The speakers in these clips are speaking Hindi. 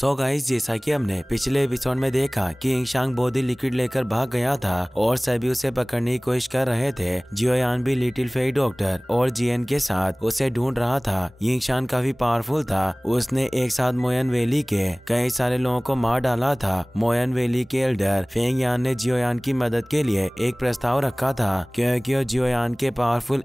सो गाइस जैसा कि हमने पिछले एपिसोड में देखा कि इंशांग बॉडी लिक्विड लेकर भाग गया था और सभी उसे पकड़ने की कोशिश कर रहे थे। जियोयान भी लिटिल फेई डॉक्टर और जीएन के साथ उसे ढूंढ रहा था। यिंगशान काफ़ी पावरफुल था। उसने एक साथ मोयन वैली के कई सारे लोगों को मार डाला था। मोयन वैली के एल्डर फेंग यान ने जियोयान की मदद के लिए एक प्रस्ताव रखा था। क्योंकि वो जियोयान के पावरफुल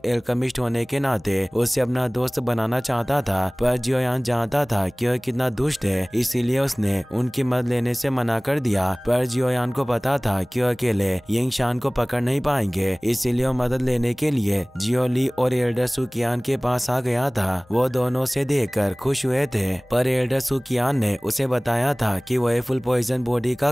एल्कमिस्ट होने के नाते उसे अपना दोस्त बनाना चाहता था। पर जियोयान जानता था कि वह कितना दुष्ट है। इसीलिए उसने उनकी मदद लेने से मना कर दिया। पर जियोयान को पता था कि अकेले यंग शान को पकड़ नहीं पाएँगे। इसीलिए मदद लेने के लिए जियोली और एल्डर सुकियान के पास आ गया था। वो दोनों से देखकर खुश हुए थे। पर एल्डर सुकियान ने उसे बताया था कि वो फुल पॉइजन बॉडी का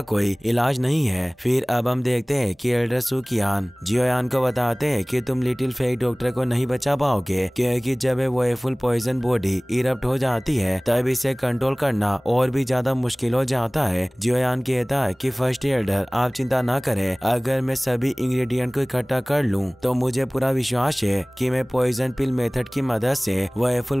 कोई इलाज नहीं है। फिर अब हम देखते हैं कि एल्डर सुकियान जियोयान को बताते हैं कि तुम लिटिल फेक डॉक्टर को नहीं बचा पाओगे। क्योंकि जब वो फुल पॉइजन बॉडी इरप्ट हो जाती है, तब इसे कंट्रोल करना और भी ज़्यादा मुश्किल हो जाता है। जियोयान कहता है कि फ़र्स्ट एल्डर आप चिंता ना करें। अगर मैं सभी इंग्रेडिएंट को इकट्ठा कर लूँ तो मुझे पूरा विश्वास है कि मैं पॉइजन पिल मेथड की मदद से वह फुल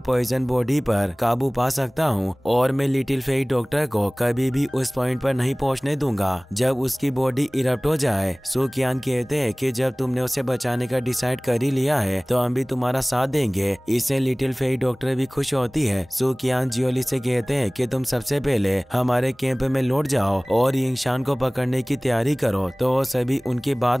पॉइजन बॉडी पर काबू पा सकता हूँ और मैं लिटिल फेक डॉक्टर को कभी भी उस पॉइंट पर नहीं पहुँचने दूँगा। जब उसकी बॉडी इरप्ट हो जाए सुकियान कहते हैं कि जब तुमने उसे बचाने का डिसाइड कर ही लिया है तो हम भी तुम्हारा साथ देंगे। इससे लिटिल फेक डॉक्टर भी खुश होती है। सुकियान जियोली से कहते हैं कि तुम सबसे पहले हमारे कैंप में लौट जाओ और यिंगशान को पकड़ने की तैयारी करो तो सभी उनकी बात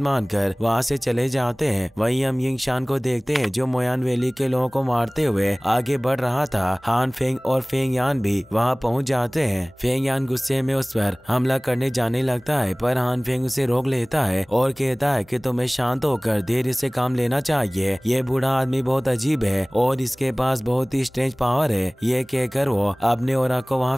मानकर वहाँ से चले जाते हैं। वहीं हम यिंगशान को देखते हैं, जो मोयान वैली के लोगों को मारते हुए आगे बढ़ रहा था। हान फेंग और फेंग यान भी वहाँ पहुँच जाते हैं। फेंग यान गुस्से में उस पर हमला करने जाने लगता है, पर हान फेंग उसे रोक लेता है और कहता है की तुम्हें शांत होकर देर से काम लेना चाहिए। ये बूढ़ा आदमी बहुत अजीब है और इसके पास बहुत ही स्ट्रेंज पावर है। ये कहकर वो अपने और को वहाँ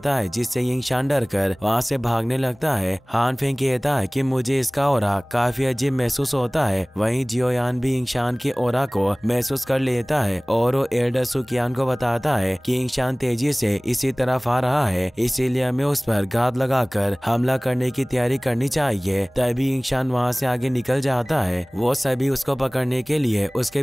फैलाता है, जिससे यिंगशान डर कर वहाँ से भागने लगता है। हान फेंग कहता है कि मुझे इसका और काफ़ी अजीब महसूस होता है। वहीं जियोयान भी इंशान के ओरा को महसूस कर लेता है और वो एल्डर सुकियान को बताता है कि इंशान तेज़ी से इसी तरफ़ आ रहा है। इसीलिए हमें उस पर घात लगाकर हमला करने की तैयारी करनी चाहिए। तभी इंशान वहाँ से आगे निकल जाता है। वो सभी उसको पकड़ने के लिए उसके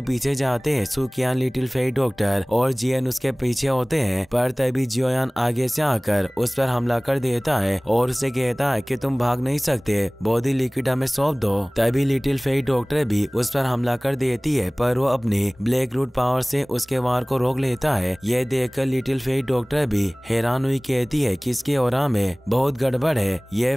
पीछे जाते हैं। सुकियान, लिटिल फेक डॉक्टर और जियन उसके पीछे होते हैं। पर तभी जियोयान आगे से आकर उस पर हमला कर देता है और उसे कहता है कि तुम भाग नहीं सकते। बॉडी लिक्विड हमें सौंप दो। तभी लिटिल फेक डॉक्टर भी उस पर हमला कर देती है, पर वो अपनी ब्लैक रूट पावर से उसके वार को रोक लेता है। यह देखकर लिटिल फेक डॉक्टर भी हैरान हुई, कहती है कि इसके और में बहुत गड़बड़ है। यह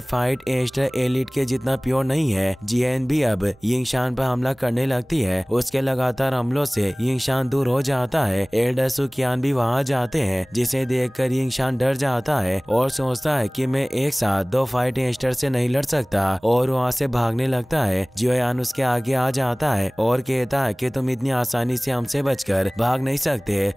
फाइट एस्टर एलिट के जितना प्योर नहीं है। जीएन भी अब यिंगशान पर हमला करने लगती है। उसके लगातार हमलों से यिंगशान दूर हो जाता है। एल्डर सुकियान भी वहाँ जाते हैं, जिसे देखकर यिंगशान डर जाता है और सोचता है कि मैं एक साथ दो फाइट एस्टर से नहीं लड़ सकता और वहाँ से भागने लगता है। जियोयान उसके आगे आ जाता है और कहता है कि तुम इतनी आसानी से हमसे बचकर भाग नहीं सकते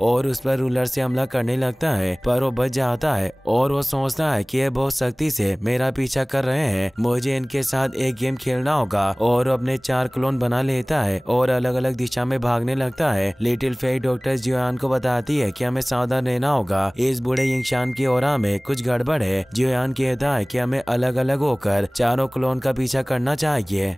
और उस पर रूलर से हमला करने लगता है। पर वो बच जाता है और वो सोचता है कि ये बहुत सख्ती से मेरा पीछा कर रहे हैं। मुझे इनके साथ एक गेम खेलना होगा और अपने चार क्लोन बना लेता है और अलग अलग दिशा में भागने लगता है। लिटिल फेक डॉक्टर जियोयान को बताती है कि हमें सावधान रहना होगा। इस बूढ़े इंसान की ओरा में कुछ गड़बड़ है। जियोयान कहता है कि हमें अलग अलग होकर चारों क्लोन का पीछा करना चाहिए?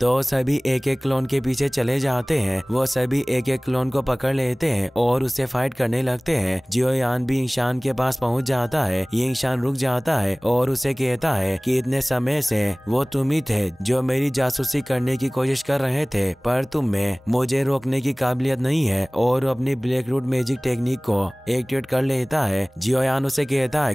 तो सभी एक एक क्लोन के पीछे चले जाते हैं। वो सभी एक एक क्लोन को पकड़ लेते हैं और उसे फाइट करने लगते हैं। जियोयान भी इंशान के पास पहुँच जाता है। ये इंसान रुक जाता है और उसे कहता है कि इतने समय से वो तुम ही थे जो मेरी जासूसी करने की कोशिश कर रहे थे, पर तुम में मुझे रोकने की काबिलियत नहीं है और अपनी ब्लैक रूट मैजिक टेक्निक को एक्टिवेट कर लेता है। जियोयान उसे कहता है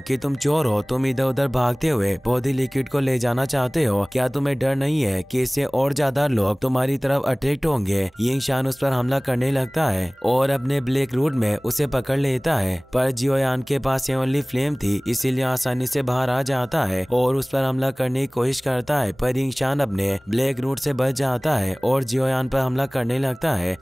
कि तुम चोर हो, तुम इधर उधर भागते हुए बॉडी लिक्विड को ले जाना चाहते हो, क्या तुम्हें डर नहीं है कि इससे और ज़्यादा लोग तुम्हारी तरफ़ अट्रैक्ट होंगे? यिंग शान उस पर हमला करने लगता है और अपने ब्लैक रूट में उसे पकड़ लेता है। पर जियोयान के पास ओनली फ्लेम थी, इसीलिए आसानी से बाहर आ जाता है और उस पर हमला करने की कोशिश करता है। पर इंशान अपने ब्लैक रूट से बच जाता है और जियोयान पर हमला करने लगता है।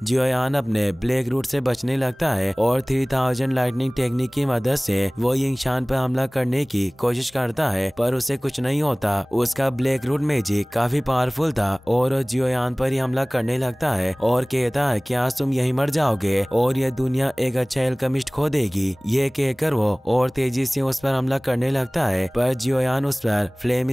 जियोयान अपने ब्लैक रूट से बचने लगता है और थ्री थाउज़ेंड लाइटनिंग टेक्निक की मदद से वो इंसान पर हमला करने की कोशिश करता है, पर उसे कुछ नहीं होता। उसका ब्लैक रूट मेजिक काफ़ी पावरफुल था और जियोयान पर ही हमला करने लगता है और कहता है कि आज तुम यही मर जाओगे और यह दुनिया एक अच्छा एल्कमिस्ट खो देगी? ये कहकर वो और तेज़ी से उस पर हमला करने लगता है, पर जियोयान उस पर फ्लेम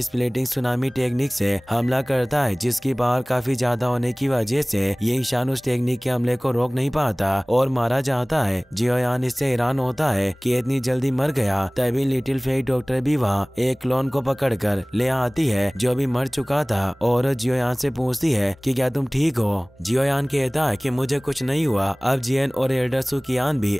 स्प्लिटिंग सुनामी टेक्निक से हमला करता है, जिसकी पावर काफ़ी ज़्यादा होने की वजह से ये ईशान उस टेक्निक के हमले को रोक नहीं पाता और मारा जाता है। जियोयान इससे हैरान होता है कि इतनी जल्दी मर गया, तभी लिटिल फेक डॉक्टर भी वहाँ एक क्लोन को पकड़ कर ले आती है, जो अभी मर चुका था और जियोयान से पूछती है कि क्या तुम ठीक हो? जियोयान कहता है कि मुझे कुछ नहीं हुआ। अब जियन और एल्डर सुकियान भी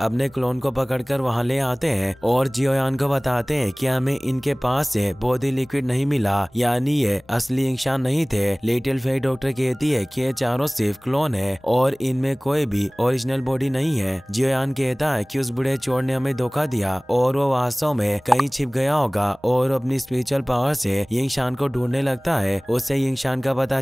अपने क्लोन को पकड़कर वहाँ ले आते हैं और जियोयान को बताते हैं कि हमें इनके पास से बॉडी लिक्विड नहीं मिला, यानी ये असली इंसान नहीं थे। लिटिल फेक डॉक्टर कहती है कि ये चारों सिर्फ़ क्लोन है और इनमें कोई भी ओरिजिनल बॉडी नहीं है। जियोयान कहता है कि उस बुढ़े चोर ने हमें धोखा दिया और वो वास्तव में कहीं छिप गया होगा और अपनी स्पिरिचुअल पावर से यिंगशान को ढूँढने लगता है, उससे यिंगशान का पता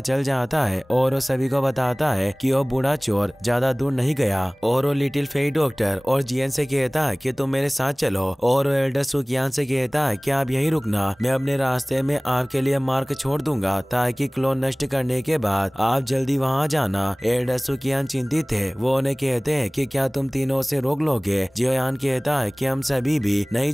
चल जाता है और वो सभी को बताता है कि वो बूढ़ा चोर ज़्यादा दूर नहीं गया। और वो लिटिल फेक डॉक्टर और जियन से कहता है कि तुम मेरे साथ चलो और एल्डर सुकियान से कहता है कि आप यहीं रुकना, मैं अपने रास्ते में आपके लिए मार्क छोड़ दूँगा ताकि क्लोन नष्ट करने के बाद आप जल्दी वहाँ जाना। एल्डर सुकियान चिंतित थे वो उन्हें कहते हैं कि क्या तुम तीनों से रोक लोगे? जियोयान कहता है कि हम सभी भी नहीं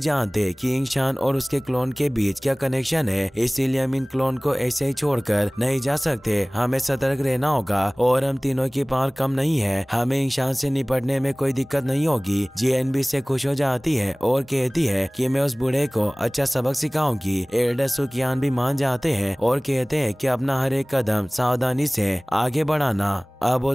जानते कि इंसान और उसके क्लोन के बीच क्या कनेक्शन है? इसीलिए हम इन क्लोन को ऐसे ही छोड़कर नहीं जा सकते। हमें सतर्क रहना होगा और हम तीनों की पार कम नहीं है। हमें इंसान से निपटने में कोई दिक्कत नहीं होगी। जीएनबी से खुश हो जाती है और कहती है कि मैं उस बूढ़े को अच्छा सबक सिखाऊँगी। एल्डर सुकियान भी मान जाते हैं और कहते हैं कि अपना हर एक कदम सावधानी से आगे बढ़ाना। अब वो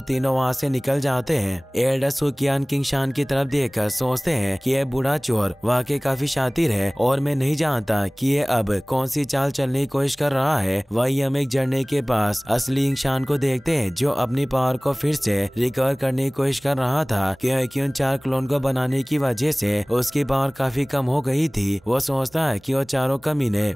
तीनों वहाँ से निकल जाते हैं। एल्डर सुकियान किंग शान की तरफ़ देखकर सोचते हैं कि यह बूढ़ा चोर वाकई काफ़ी शातिर है और मैं नहीं जानता कि ये अब कौन सी चाल चलने की कोशिश कर रहा है। वही हम एक झरने के पास असली इंसान को देखते हैं, जो अपनी पावर को फिर से रिकवर करने की कोशिश कर रहा था क्योंकि उन चार क्लोन को बनाने की वजह से उसकी पावर काफ़ी कम हो गई थी। वो सोचता है कि वो चारों कमीने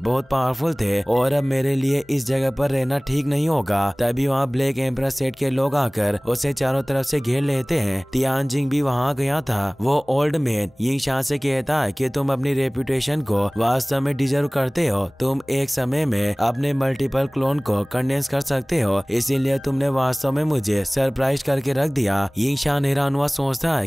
बहुत पावरफुल थे और अब मेरे लिए इस जगह पर रहना ठीक नहीं होगा। तभी वहाँ ब्लैक एम्प्रेस सेट के लोग आकर उसे चारों तरफ़ से घेर लेते हैं। तियान जिंग भी वहाँ गया था। वो ओल्ड मैन यिंग शाह से कहता है कि तुम अपनी रेपुटेशन को वास्तव में डिजर्व करते हो, तुम एक समय में अपने मल्टीपल क्लोन को कंडेंस कर सकते हो। इसीलिए तुमने वास्तव में मुझे सरप्राइज़ करके रख दिया। यिंग शाह हैरान हुआ सोचता है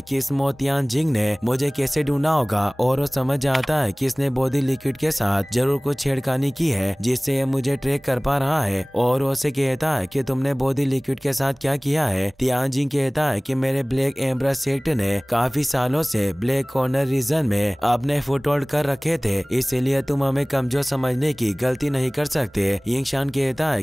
कि इस मोतियान जिंग ने मुझे कैसे ढूंढा होगा, और वो समझ जाता है कि इसने बॉडी लिक्विड के साथ ज़रूर कुछ छेड़खानी की है, जिससे ये मुझे ट्रैक कर पा रहा है। और उसे कहता है कि तुमने बॉडी लिक्विड के साथ क्या किया है? तियान जिंग कहता है कि मेरे ब्लैक एम्ब्रा सेक्ट ने काफ़ी सालों से ब्लैक कॉर्नर रीजन में अपने फुट होल्ड कर रखे थे। इसीलिए तुम हमें कमज़ोर समझने की गलती नहीं कर सकते। यिंगशान कहता है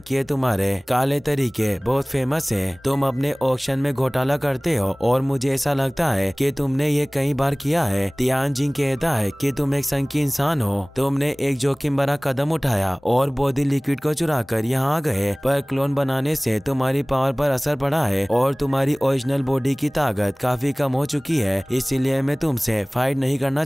कि तुम्हारे काले तरीके बहुत फ़ेमस है। तुम अपने ऑक्शन में घोटाला करते हो और मुझे ऐसा लगता है कि तुमने ये कई बार किया है। तियान जिंग कहता है कि तुम एक संकी इंसान हो। तुमने एक जोखिम भरा कदम उठाया और बॉडी लिक्विड को चुरा कर यहाँ आ गए। पर क्लोन बनाने से तुम्हारी पावर पर असर पड़ा है और तुम्हारी ओरिजिनल बॉडी की ताकत काफ़ी कम हो चुकी है। इसीलिए मैं तुमसे फाइट नहीं करना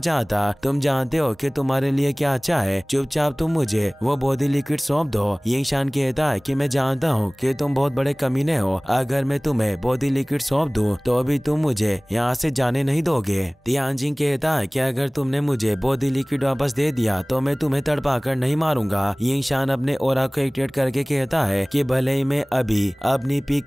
चाहता। तुम जानते हो कि तुम्हारे लिए क्या अच्छा है? चुपचाप तुम मुझे वो बॉडी लिक्विड सौंप दो। यिंग शान कहता है कि मैं जानता हूँ कि तुम बहुत बड़े कमीने हो। अगर मैं तुम्हें बॉडी लिक्विड सौंप दूँ तो अभी तुम मुझे यहाँ से जाने नहीं दोगे। तियानजिंग कहता है कि अगर तुमने मुझे बॉडी लिक्विड वापस दे दिया तो मैं तुम्हें तड़पा कर नहीं मारूँगा। यिंग शान अपने ओरा को एक्टिवेट करके कहता है कि भले ही मैं अभी अपनी पीक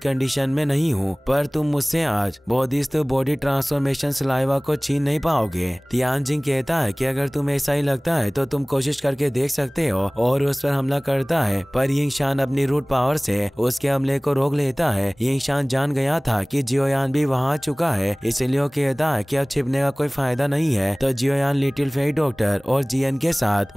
कंडीशन में नहीं हूँ, पर तुम मुझसे आज बौद्धिस्ट बॉडी ट्रांसफॉर्मेशन सलाइवा को छीन नहीं पाओगे। तियानजिंग कहता है कि अगर तुम्हें ऐसा ही लगता है तो तुम कोशिश करके देख सकते हो, और उस पर हमला करता है। पर यिंग शान अपनी रूट पावर से उसके हमले को रोक लेता है। यिंग शान जान गया था कि जियोयान भी वहाँ आ चुका है, इसलिए कहता है कि अब छिपने का कोई फ़ायदा नहीं है। तो Xiao Yan little fake doctor और जीएन के साथ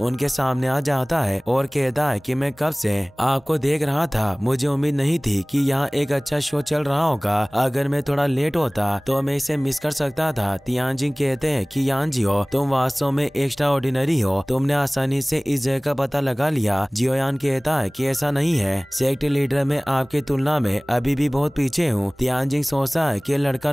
उनके सामने आ जाता है और कहता है कि मैं कब से आपको देख रहा था, मुझे उम्मीद नहीं थी कि यहाँ एक अच्छा शो चल रहा होगा। अगर मैं थोड़ा लेट होता तो मैं इसे मिस कर सकता था। तियानजी कहते हैं कि, यान जियो, तुम वास्तव में एक्स्ट्रा ऑर्डिनरी हो, तुमने आसानी से इस जगह का पता लगा लिया। जियोयान कहता है कि ऐसा नहीं है। सेक्ट लीडर में आपकी तुलना में अभी भी बहुत पीछे हूँ। तियानजिंग सोचता है कि लड़का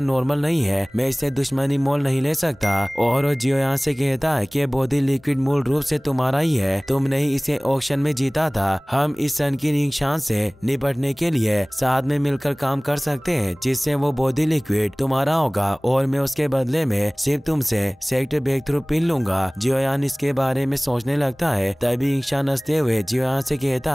नॉर्मल नहीं है, मैं इससे दुश्मनी मोल नहीं ले सकता। और जियोयान से कहता है कि बॉडी लिक्विड मूल रूप से तुम्हारा ही है। तुमने ही इसे ऑक्शन में जीता था। हम इस सन की निशान से निपटने के लिए साथ में मिलकर काम कर सकते हैं, जिससे वो बॉडी लिक्विड तुम्हारा होगा। और मैं उसके बदले में सिर्फ़ तुमसे सेक्टर ब्रेक थ्रू पिन लूँगा। जियोयान इसके बारे में सोचने लगता है, तभी इंशान हँसते हुए जियोयान से कहता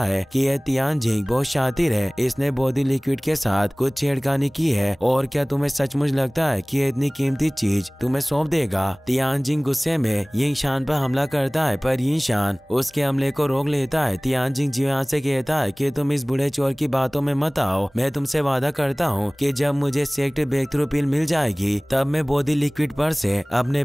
है कि यह तियान झिंग बहुत शातिर है। इसने बॉडी लिक्विड के साथ कुछ छेड़खानी की है, और क्या तुम्हें सचमुच लगता है कि इतनी कीमती चीज़ तुम्हें सौंप देगा? तियान जिंग गुस्से में यिंग पर हमला करता है, पर यिंग शान उसके हमले को रोक लेता है। तियान जिंग जियान से कहता है कि तुम इस बुढ़े चोर की बातों में मत आओ। मैं तुमसे वादा करता हूँ कि जब मुझे सेक्ट ब्रेक थ्रू पिल मिल जाएगी, तब मैं बॉडी लिक्विड पर से अपने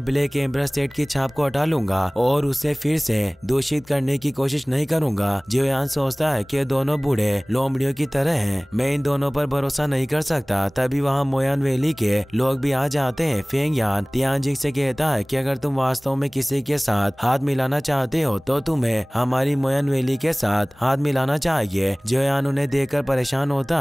ब्लैक एम्ब्रा सेट की छाप को हटा लूँगा। करूँगा और उसे फिर से दूषित करने की कोशिश नहीं करूँगा। जियोयान सोचता है कि दोनों बूढ़े लोमड़ियों की तरह हैं। मैं इन दोनों पर भरोसा नहीं कर सकता। तभी वहाँ मोयन वैली के लोग भी आ जाते हैं। फेंग यान तियानजिंग से कहता है कि अगर तुम वास्तव में किसी के साथ हाथ मिलाना चाहते हो तो तुम्हें हमारी मोयन वैली के साथ हाथ मिलाना चाहिए। जियोयान उन्हें देखकर परेशान होता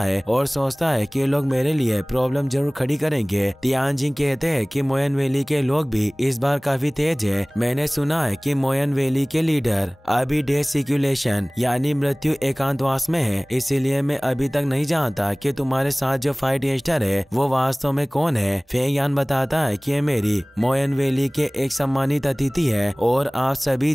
है और सोचता है कि लोग मेरे लिए प्रॉब्लम ज़रूर खड़ी करेंगे। तियानजिंग कहते हैं कि मोयन वैली के लोग भी इस बार काफ़ी तेज है। मैंने सुना है कि मोयन वैली के लीडर अभी डे सिक्यूलेशन यानी मृत्यु एकांतवास में है, इसीलिए मैं अभी तक नहीं जानता कि तुम्हारे साथ जो फाइट एस्टर है, वो वास्तव में कौन है। फेयान बताता है कि मेरी मोयन वैली के एक सम्मानित अतिथि है और आप सभी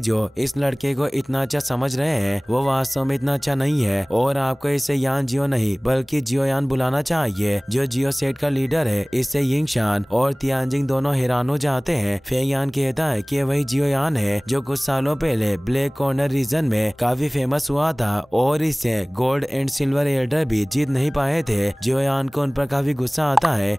जो इस लड़के को इतना अच्छा समझ रहे हैं, वो वास्तव में इतना अच्छा नहीं है और आपको इसे यान जियो नहीं, बल्कि जियो यान बुलाना चाहिए। जो जियो सेट का लीडर है इससे यिंगशान और तियानजिंग दोनों हैरान हो जाते हैं। फेयान कहता है कि वही जियो यान है जो कुछ सालों पहले ब्लैक कॉर्नर रीजन में काफ़ी फ़ेमस हुआ था और इससे गोल्ड एंड सिल्वर एल्डर भी जीत नहीं पाए थे। जियो यान को उन पर काफ़ी गुस्सा आता है।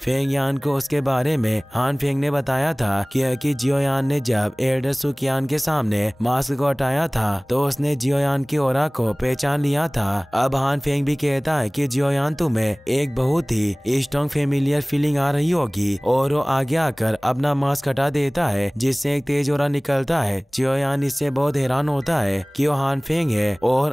फेंग यान को उसके बारे में हान फेंग ने बताया था कि, जियो यान ने जब एल्डर सुकियान के सामने मास्क को हटाया था तो उसने जियो यान की ओरा को पहचान लिया था। अब हान फेंग भी कहता है कि जियो यान तुम्हें एक बहुत ही स्ट्रॉन्ग फेमिलियर फीलिंग आ रही होगी और वो आगे आकर अपना मास्क हटा देता है जिससे एक तेज ओरा निकलता है। चियोयान इससे बहुत हैरान होता है कि वो हान फेंग है और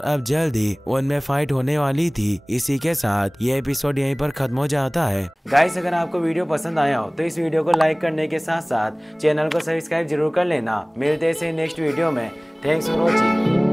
अब जल्द ही उनमें फाइट होने वाली थी। इसी के साथ ये एपिसोड यहीं पर खत्म हो जाता है। गाइस अगर आपको वीडियो पसंद आया हो तो इस वीडियो को लाइक करने के साथ साथ चैनल को सब्सक्राइब ज़रूर कर लेना। मिलते हैं नेक्स्ट वीडियो में। Thanks for watching